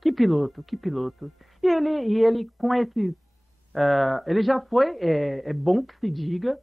Que piloto, que piloto. E ele, e ele com esses. Uh, ele já foi, é, é, bom que se diga,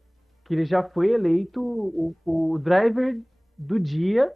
que ele já foi eleito o, o driver do dia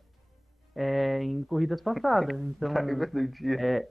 é, em corridas passadas. Então, do dia. É,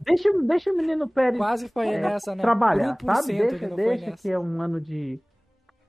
deixa, deixa o menino Pérez Quase foi é, nessa, né? trabalhar, sabe? Deixa, deixa que é um ano de,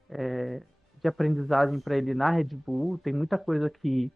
é, de aprendizagem para ele na Red Bull. Tem muita coisa que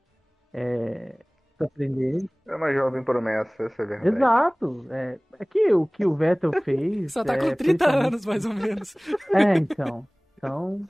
é, aprender. É uma jovem promessa, essa é verdade. Exato. É, é que o que o Vettel fez. Só tá é, com 30 anos, mais ou menos. É, então. Então.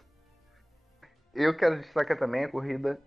Eu quero destacar também a corrida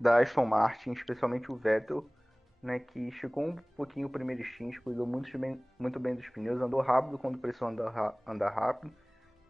da Aston Martin, especialmente o Vettel, né, que esticou um pouquinho o primeiro stint, cuidou muito bem, muito bem dos pneus, andou rápido quando precisou andar, andar rápido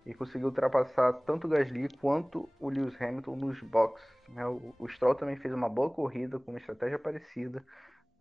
e conseguiu ultrapassar tanto o Gasly quanto o Lewis Hamilton nos boxes. Né? O, o, Stroll também fez uma boa corrida com uma estratégia parecida,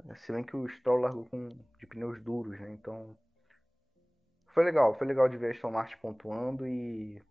né? se bem que o Stroll largou com, de pneus duros, né? então foi legal, foi legal de ver a Aston Martin pontuando e,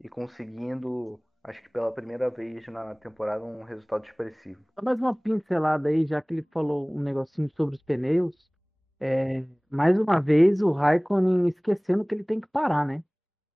e conseguindo acho que pela primeira vez na temporada, um resultado expressivo. Mais uma pincelada aí, já que ele falou um negocinho sobre os pneus. É, mais uma vez, o Raikkonen esquecendo que ele tem que parar, né?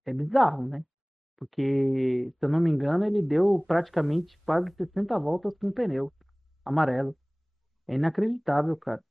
É bizarro, né? Porque, se eu não me engano, ele deu praticamente quase 60 voltas com o pneu amarelo. É inacreditável, cara.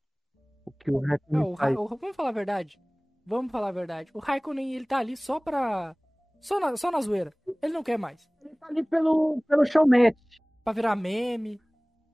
O que o Raikkonen não, faz. O, vamos falar a verdade. Vamos falar a verdade. O Raikkonen, ele tá ali só pra só na, só na zoeira. Ele não quer mais. Ele tá ali pelo, pelo showmatch. Pra virar meme.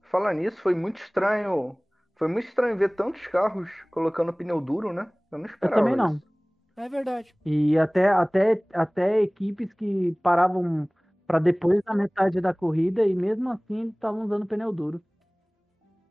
Falar nisso, foi muito estranho. Foi muito estranho ver tantos carros colocando pneu duro, né? Eu não esperava. Eu também não. Isso. É verdade. E até, até, até equipes que paravam para depois da metade da corrida e mesmo assim estavam usando pneu duro.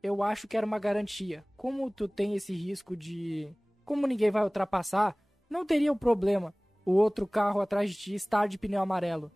Eu acho que era uma garantia. Como tu tem esse risco de. Como ninguém vai ultrapassar, não teria o problema o outro carro atrás de ti estar de pneu amarelo.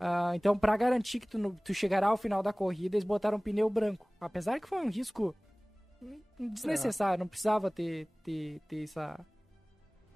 Uh, então, para garantir que tu, tu chegará ao final da corrida, eles botaram pneu branco. Apesar que foi um risco desnecessário, é. não precisava ter, ter, ter essa,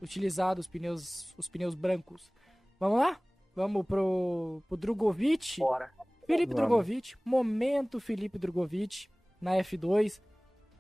utilizado os pneus, os pneus brancos. Vamos lá? Vamos pro, pro Drogovic. Bora. Felipe Vamos. Drogovic, momento Felipe Drogovic na F2.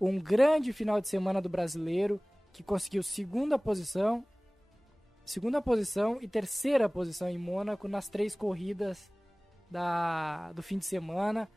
Um grande final de semana do brasileiro que conseguiu segunda posição segunda posição e terceira posição em Mônaco nas três corridas da, do fim de semana.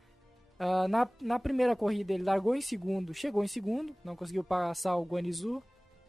Uh, na, na primeira corrida ele largou em segundo, chegou em segundo, não conseguiu passar o Guanizu.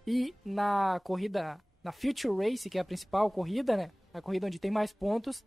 E na corrida, na Future Race, que é a principal corrida, né? A corrida onde tem mais pontos,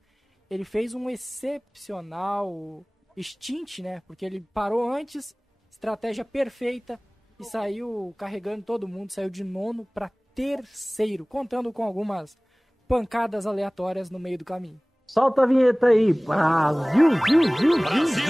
ele fez um excepcional stint, né? Porque ele parou antes, estratégia perfeita e saiu carregando todo mundo, saiu de nono para terceiro, contando com algumas pancadas aleatórias no meio do caminho. Solta a vinheta aí, Brasil, Brasil, Brasil.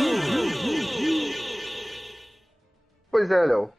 Pois é, Léo.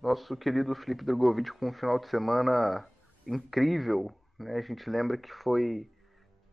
Nosso querido Felipe Drogovic com um final de semana incrível, né? A gente lembra que foi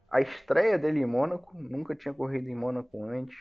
a estreia dele em Mônaco, nunca tinha corrido em Mônaco antes.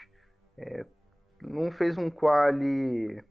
É, não fez um quali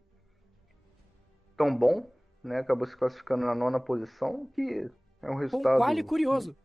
tão bom, né? Acabou se classificando na nona posição, que é um resultado. Um quali curioso.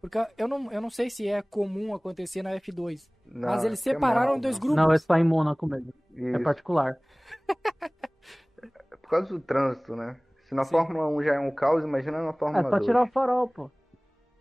Porque eu não, eu não sei se é comum acontecer na F2. Não, mas eles é separaram é dois grupos. Não, é só em Mônaco mesmo. É Isso. É particular. é por causa do trânsito, né? Se na Sim. Fórmula 1 já é um caos, imagina na Fórmula 2. É só 2. tirar o farol, pô.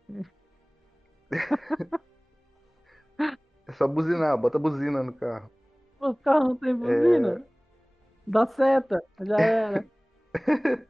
é só buzinar, bota buzina no carro. O carro não tem buzina? É... Dá seta, já era.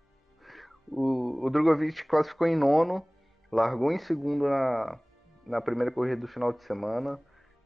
o, o Drogovic classificou em nono, largou em segundo na, na primeira corrida do final de semana,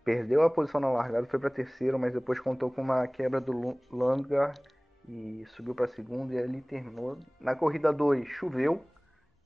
perdeu a posição na largada, foi para terceiro, mas depois contou com uma quebra do Landgar e subiu para segundo e ali terminou. Na corrida 2 choveu,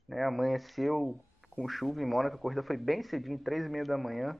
né, amanheceu com chuva em Mônaco, a corrida foi bem cedinho, três e meia da manhã.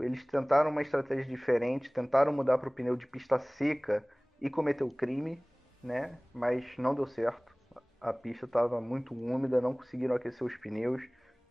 Eles tentaram uma estratégia diferente, tentaram mudar para o pneu de pista seca e cometeu crime né? Mas não deu certo. A pista estava muito úmida, não conseguiram aquecer os pneus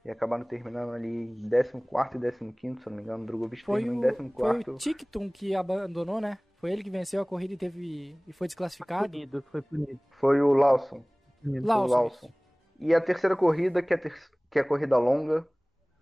e acabaram terminando ali em 14 e 15, se não me engano. O Drogovic foi terminou em 14. Foi o Tictum que abandonou, né? Foi ele que venceu a corrida e teve e foi desclassificado. Foi punido, foi punido. Foi o Lawson. Lawson. Lawson. E a terceira corrida, que é, ter... que é a corrida longa,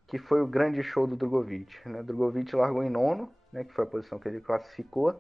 que foi o grande show do Drogovic. Né? Drogovic largou em nono, né, que foi a posição que ele classificou,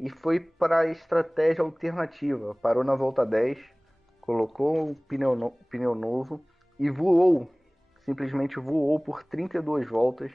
e foi para a estratégia alternativa. Parou na volta 10, colocou o pneu, no, pneu novo e voou, simplesmente voou por 32 voltas,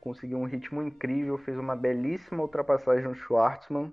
conseguiu um ritmo incrível, fez uma belíssima ultrapassagem no Schwartzman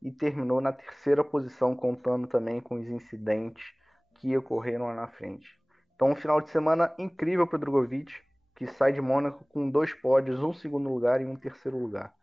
e terminou na terceira posição, contando também com os incidentes que ocorreram lá na frente. Então, um final de semana incrível para o Drogovic, que sai de Mônaco com dois pódios, um segundo lugar e um terceiro lugar.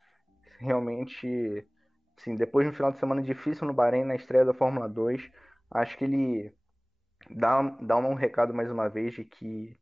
Realmente, sim, depois de um final de semana difícil no Bahrein, na estreia da Fórmula 2, acho que ele dá, dá um recado mais uma vez de que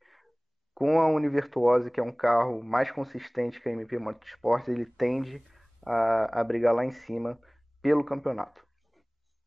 com a Univirtuose, que é um carro mais consistente que a MP Motorsports, ele tende a, a brigar lá em cima pelo campeonato.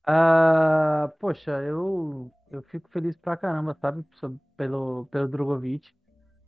Ah, poxa, eu, eu fico feliz pra caramba, sabe, pelo, pelo Drogovic.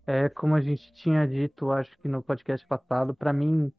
É, como a gente tinha dito, acho que no podcast passado, para mim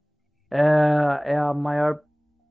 é, é, a maior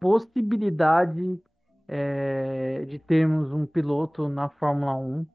possibilidade é, de termos um piloto na Fórmula 1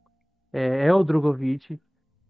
é, é, o Drogovic.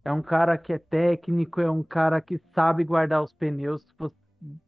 É um cara que é técnico, é um cara que sabe guardar os pneus.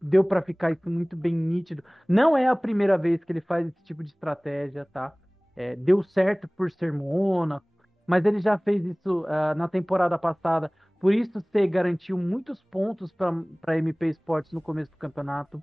Deu para ficar isso muito bem nítido. Não é a primeira vez que ele faz esse tipo de estratégia, tá? É, deu certo por ser Mônaco, mas ele já fez isso uh, na temporada passada por isso, você garantiu muitos pontos para MP Sports no começo do campeonato,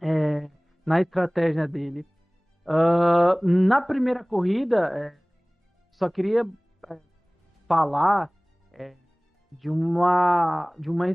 é, na estratégia dele. Uh, na primeira corrida, é, só queria é, falar é, de uma, de uma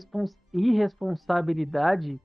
irresponsabilidade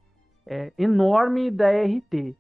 é, enorme da RT.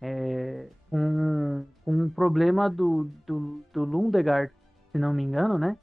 É, com um problema do, do, do Lundegard, se não me engano, né?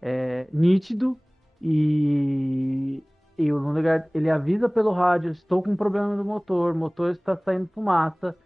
É, nítido e, e o Lundegaard, ele avisa pelo rádio, estou com um problema no motor, o motor está saindo fumaça.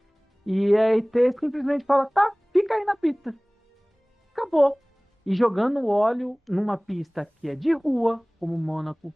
E a ET simplesmente fala, tá, fica aí na pista. Acabou. E jogando óleo numa pista que é de rua, como Mônaco.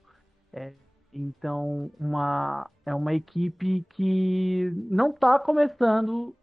É, então, uma, é uma equipe que não está começando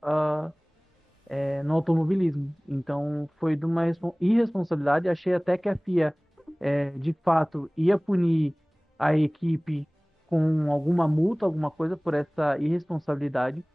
é, no automobilismo. Então, foi de uma irresponsabilidade. Achei até que a FIA é, de fato ia punir a equipe com alguma multa, alguma coisa por essa irresponsabilidade,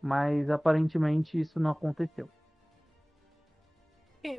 mas aparentemente isso não aconteceu.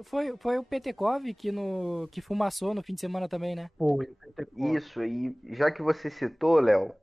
Foi, foi o Petekov que, no, que fumaçou no fim de semana também, né? Foi, o Petekov. Isso, e já que você citou, Léo,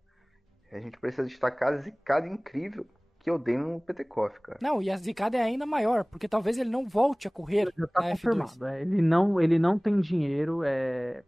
a gente precisa destacar a zicada incrível que eu dei no Petekoff, cara. Não, e a zicada é ainda maior, porque talvez ele não volte a correr Já tá confirmado. É, ele, não, ele não tem dinheiro é,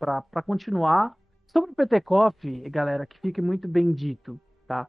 para continuar. Sobre o Petekoff, galera, que fique muito bem dito, tá?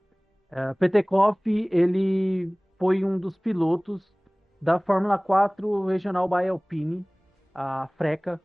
Uh, Petekoff, ele foi um dos pilotos da Fórmula 4 Regional by Alpine, a Freca,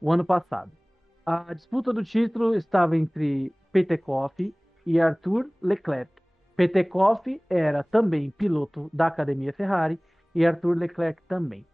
o ano passado. A disputa do título estava entre Petekoff e Arthur Leclerc. Petekoff era também piloto da Academia Ferrari e Arthur Leclerc também.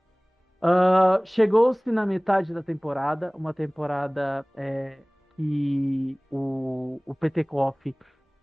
Uh, Chegou-se na metade da temporada, uma temporada é, que o, o Petekoff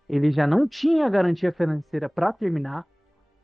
ele já não tinha garantia financeira para terminar.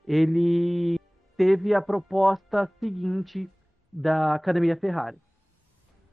Ele teve a proposta seguinte da Academia Ferrari.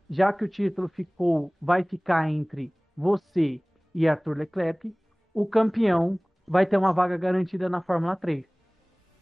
Já que o título ficou, vai ficar entre você e Arthur Leclerc, o campeão vai ter uma vaga garantida na Fórmula 3.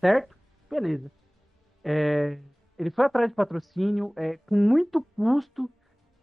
Certo? Beleza. É, ele foi atrás de patrocínio, é, com muito custo,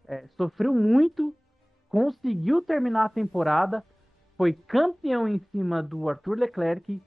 é, sofreu muito, conseguiu terminar a temporada, foi campeão em cima do Arthur Leclerc.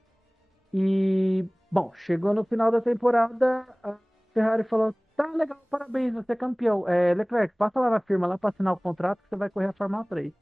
E, bom, chegou no final da temporada, a Ferrari falou: tá legal, parabéns, você é campeão. É, Leclerc, passa lá na firma lá para assinar o contrato que você vai correr a Fórmula 3.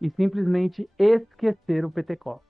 E simplesmente esquecer o PTCOF.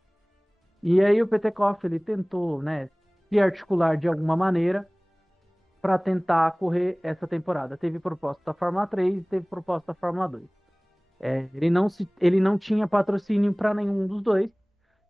E aí o Petekoff ele tentou, né, se articular de alguma maneira para tentar correr essa temporada. Teve proposta da Fórmula 3 e teve proposta da Fórmula 2. É, ele, não se, ele não tinha patrocínio para nenhum dos dois.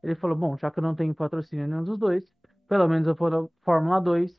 Ele falou: Bom, já que eu não tenho patrocínio nenhum dos dois, pelo menos eu vou na Fórmula 2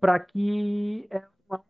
para que é uma,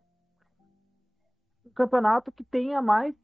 um campeonato que tenha mais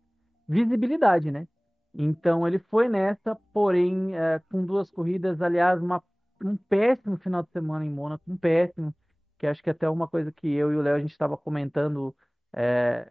visibilidade, né? Então ele foi nessa, porém é, com duas corridas, aliás, uma, um péssimo final de semana em Mônaco, um péssimo, que acho que até uma coisa que eu e o Léo a gente estava comentando é,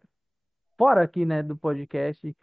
fora aqui, né, do podcast,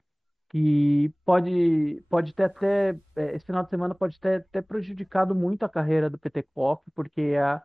que pode, pode ter até, é, esse final de semana pode ter até prejudicado muito a carreira do Petekoff, porque a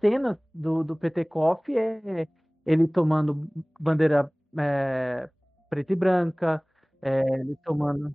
cena do, do Petekoff é ele tomando bandeira é, preta e branca, é, ele tomando.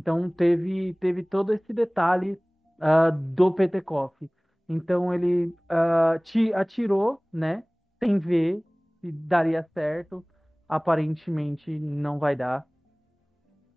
Então teve, teve todo esse detalhe uh, do Petekoff. Então ele uh, atirou, né? Sem ver se daria certo. Aparentemente não vai dar.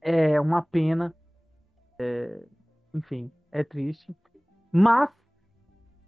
É uma pena. É, enfim, é triste. Mas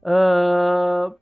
uh,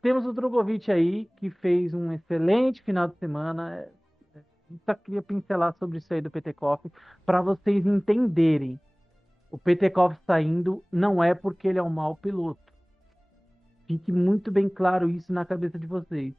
temos o Drogovic aí, que fez um excelente final de semana. É, é, só queria pincelar sobre isso aí do Petekoff, para vocês entenderem. O Petekoff saindo não é porque ele é um mau piloto. Fique muito bem claro isso na cabeça de vocês.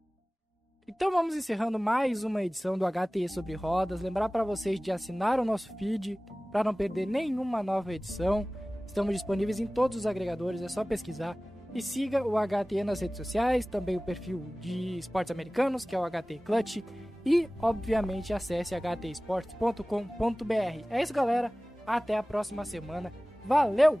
Então vamos encerrando mais uma edição do HTE sobre rodas. Lembrar para vocês de assinar o nosso feed para não perder nenhuma nova edição. Estamos disponíveis em todos os agregadores, é só pesquisar. E siga o HTE nas redes sociais, também o perfil de esportes americanos, que é o HT Clutch. E, obviamente, acesse htesportes.com.br. É isso, galera. Até a próxima semana. Valeu!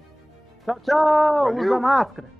Tchau, tchau! Valeu. Usa máscara!